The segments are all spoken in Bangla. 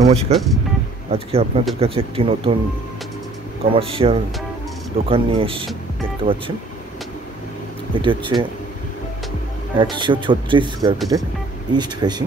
নমস্কার। আজকে আপনাদের কাছে একটি নতুন কমার্শিয়াল দোকান নিয়ে এসেছি, দেখতে পাচ্ছেন। এটি হচ্ছে একশো ছত্রিশ স্কোয়ার ফিটের ইস্ট ফেসিং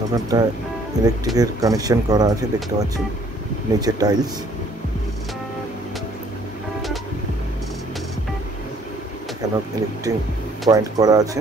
দোকানটা ইলেকট্রিকের কানেকশন করা আছে, দেখতে পাচ্ছেন, নিচে টাইলস এখানেও ইলেকট্রিক পয়েন্ট করা আছে।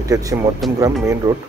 এটি হচ্ছে মধ্যমগ্রাম মেইন রোড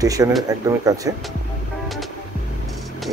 স্টেশনের একদমই কাছে।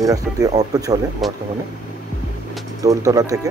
এই রাস্তা দিয়ে অটো চলে বর্তমানে। দোলতলা থেকে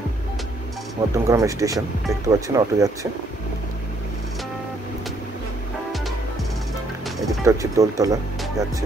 মধ্যমগ্রাম স্টেশন, দেখতে পাচ্ছেন অটো যাচ্ছে। এদিকটা হচ্ছে দোলতলা, যাচ্ছে।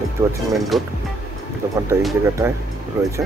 দেখতে পাচ্ছেন মেন রোড দোকানটা এই জায়গাটায় রয়েছে।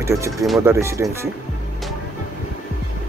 এটা হচ্ছে প্রেমদা রেসিডেন্সি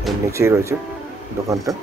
এর নিচেই রয়েছে দোকানটা।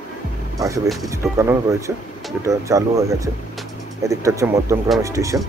পাশে বেশ কিছু দোকানও রয়েছে, যেটা চালু হয়ে গেছে। এদিকটা হচ্ছে মধ্যমগ্রাম স্টেশন।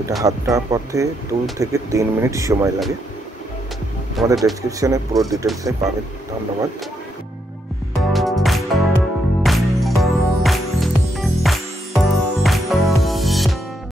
এটা হাতটা পথে দু থেকে তিন মিনিট সময় লাগে। আমাদের ডেসক্রিপশানে পুরো ডিটেলসে পাবেন। ধন্যবাদ।